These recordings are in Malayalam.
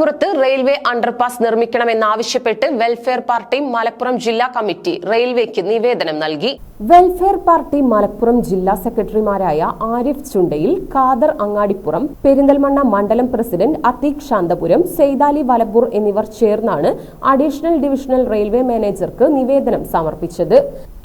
അങ്ങാടിപ്പുറത്ത് റെയിൽവേ അണ്ടർപാസ് നിർമ്മിക്കണമെന്നാവശ്യപ്പെട്ട് വെൽഫെയർ പാർട്ടി മലപ്പുറം ജില്ലാ കമ്മിറ്റി റെയിൽവേക്ക് നിവേദനം നൽകി. വെൽഫെയർ പാർട്ടി മലപ്പുറം ജില്ലാ സെക്രട്ടറിമാരായ ആരിഫ് ചുണ്ടയിൽ കാദർ അങ്ങാടിപ്പുറം പെരിന്തൽമണ്ണ മണ്ഡലം പ്രസിഡന്റ് അതീഖ് ശാന്തപുരം സെയ്താലി വലപ്പൂർ എന്നിവർ ചേർന്നാണ് അഡീഷണൽ ഡിവിഷണൽ റെയിൽവേ മാനേജർക്ക് നിവേദനം സമർപ്പിച്ചത്.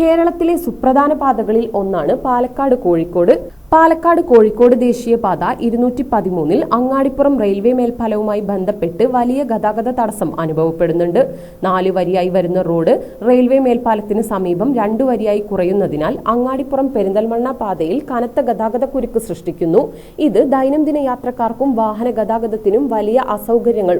കേരളത്തിലെ സുപ്രധാന പാതകളിൽ ഒന്നാണ് പാലക്കാട് കോഴിക്കോട്. പാലക്കാട് കോഴിക്കോട് ദേശീയപാത ഇരുന്നൂറ്റി പതിമൂന്നിൽ അങ്ങാടിപ്പുറം റെയിൽവേ മേൽഫലവുമായി ബന്ധപ്പെട്ട് വലിയ ഗതാഗത തടസ്സം അനുഭവപ്പെടുന്നുണ്ട്. നാല് വരിയായി വരുന്ന റോഡ് റെയിൽവേ മേൽപ്പാലത്തിന് സമീപം രണ്ടു വരിയായി കുറയുന്നതിനാൽ അങ്ങാടിപ്പുറം പെരിന്തൽമണ്ണ പാതയിൽ കനത്ത ഗതാഗത കുരുക്ക് സൃഷ്ടിക്കുന്നു. ഇത് ദൈനംദിന യാത്രക്കാർക്കും വാഹന ഗതാഗതത്തിനും വലിയ അസൗകര്യങ്ങൾ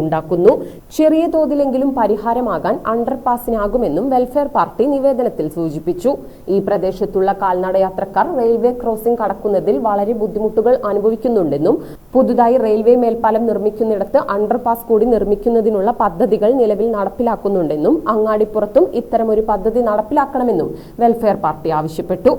ഉണ്ടാക്കുന്നു. ചെറിയ തോതിലെങ്കിലും പരിഹാരമാകാൻ അണ്ടർപാസിനാകുമെന്നും വെൽഫെയർ പാർട്ടി നിവേദനത്തിൽ സൂചിപ്പിച്ചു. ഈ പ്രദേശത്തുള്ള കാൽനട യാത്രക്കാർ റെയിൽവേ ക്രോസിംഗ് കടക്കുന്നതിൽ വളരെ ബുദ്ധിമുട്ടുകൾ അനുഭവിക്കുന്നുണ്ടെന്നും പുതുതായി റെയിൽവേ മേൽപ്പാലം നിർമ്മിക്കുന്നിടത്ത് അണ്ടർപാസ് കൂടി നിർമ്മിക്കുന്നതിനുള്ള പദ്ധതികൾ നിലവിൽ നടപ്പിലാക്കുന്നുണ്ടെന്നും അങ്ങാടിപ്പുറത്തും ഇത്തരമൊരു പദ്ധതി നടപ്പിലാക്കണമെന്നും വെൽഫെയർ പാർട്ടി ആവശ്യപ്പെട്ടു.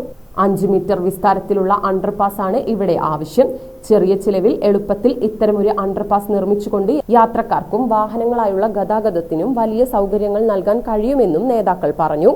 അഞ്ച് മീറ്റർ വിസ്താരത്തിലുള്ള അണ്ടർപാസ് ആണ് ഇവിടെ ആവശ്യം. ചെറിയ ചിലവിൽ എളുപ്പത്തിൽ ഇത്തരമൊരു അണ്ടർപാസ് നിർമ്മിച്ചുകൊണ്ട് യാത്രക്കാർക്കും വാഹനങ്ങളായുള്ള ഗതാഗതത്തിനും വലിയ സൗകര്യങ്ങൾ നൽകാൻ കഴിയുമെന്നും നേതാക്കൾ പറഞ്ഞു.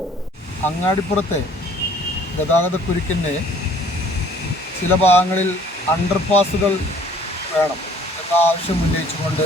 അങ്ങാടിപ്പുറത്തെ ഗതാഗത കുരുക്കിന്റെ ചില ഭാഗങ്ങളിൽ അണ്ടർപാസുകൾ വേണം എന്ന ആവശ്യം ഉന്നയിച്ചുകൊണ്ട്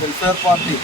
welfare party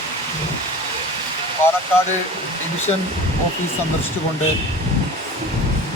Palakkad division office സന്ദർശിച്ചുകൊണ്ട്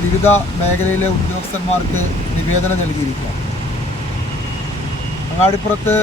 വിവിധ മേഖലയിലെ ഉദ്യോഗസ്ഥന്മാർക്ക് നിവേദനം നൽകിയിരിക്കുക അങ്ങാടിപ്പുറത്ത്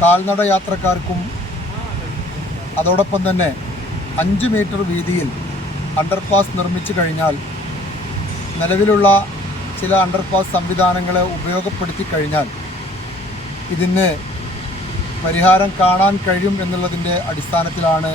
കാൽനട യാത്രക്കാർക്കും അതോടൊപ്പം തന്നെ അഞ്ച് മീറ്റർ വീതിയിൽ അണ്ടർപാസ് നിർമ്മിച്ചു കഴിഞ്ഞാൽ നിലവിലുള്ള ചില അണ്ടർപാസ് സംവിധാനങ്ങളെ ഉപയോഗപ്പെടുത്തി കഴിഞ്ഞാൽ ഇതിന് പരിഹാരം കാണാൻ കഴിയും എന്നുള്ളതിന്റെ അടിസ്ഥാനത്തിലാണ്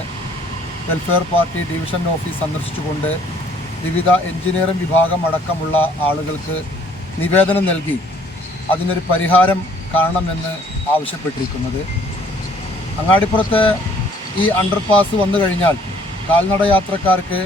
വെൽഫെയർ പാർട്ടി ഡിവിഷൻ ഓഫീസ് സന്ദർശിച്ചുകൊണ്ട് വിവിധ എഞ്ചിനീയറിംഗ് വിഭാഗം അടക്കമുള്ള ആളുകൾക്ക് നിവേദനം നൽകി അതിനൊരു പരിഹാരം കാണണമെന്ന് ആവശ്യപ്പെട്ടിരിക്കുന്നത്. അങ്ങാടിപ്പുറത്ത് ഈ അണ്ടർപാസ് വന്നു കഴിഞ്ഞാൽ കാൽനട യാത്രക്കാർക്ക്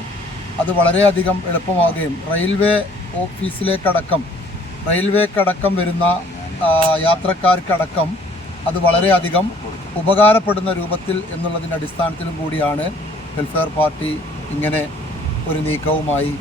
അത് വളരെയധികം എളുപ്പമാവുകയും റെയിൽവേ ഓഫീസിലേക്കടക്കം റെയിൽവേക്കടക്കം വരുന്ന യാത്രക്കാർക്കടക്കം അത് വളരെയധികം ഉപകാരപ്പെടുന്ന രൂപത്തിൽ എന്നുള്ളതിന്റെ അടിസ്ഥാനത്തിലും കൂടിയാണ് വെൽഫെയർ പാർട്ടി ഇങ്ങനെ ഒരു നീക്കവുമായി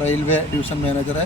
റെയിൽവേ ഡിവിഷൻ മാനേജറെ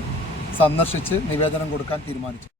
സന്ദർശിച്ച് നിവേദനം കൊടുക്കാൻ തീരുമാനിച്ചത്